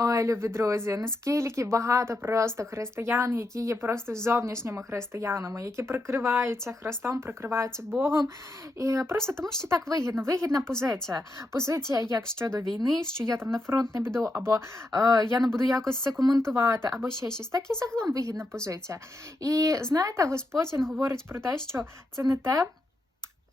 Ой, любі друзі, наскільки багато просто християн, які є просто зовнішніми християнами, які прикриваються Христом, прикриваються Богом. І просто тому, що так вигідно, вигідна позиція. Позиція як щодо війни, що я там на фронт не піду, або е, я не буду якось це коментувати, або ще щось. Так і загалом вигідна позиція. І знаєте, Господь він говорить про те, що це не те,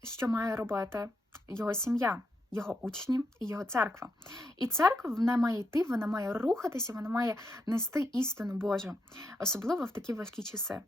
що має робити його сім'я. Його учні і його церква. І церква вона має йти, вона має рухатися, вона має нести істину Божу, особливо в такі важкі часи.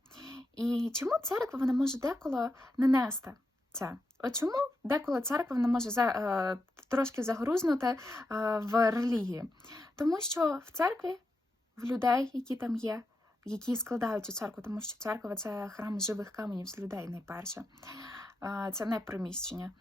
І чому церква вона може деколи не нести це? От чому деколи церква вона може за, е, трошки загрузнути е, в релігії? Тому що в церкві, в людей, які там є, які складають цю церкву, тому що церква це храм живих каменів з людей найперше. Це не приміщення.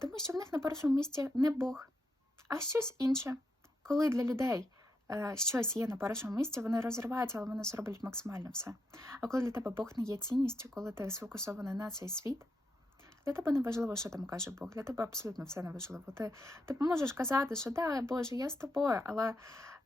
Тому що в них на першому місці не Бог, а щось інше. Коли для людей е, щось є на першому місці, вони розриваються, але вони зроблять максимально все. А коли для тебе Бог не є цінністю, коли ти сфокусований на цей світ, для тебе не важливо, що там каже Бог. Для тебе абсолютно все не важливо. Ти, ти можеш казати, що да, Боже, я з тобою, але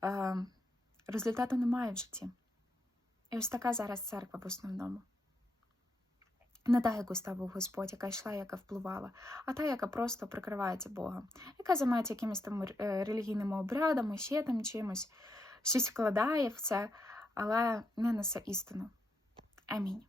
е, результату немає в житті. І ось така зараз церква в основному. Не та, яку ставив Господь, яка йшла, яка впливала, а та, яка просто прикривається Богом, яка займається якимись там е, релігійними обрядами, ще там чимось, щось вкладає в це, але не несе істину. Амінь.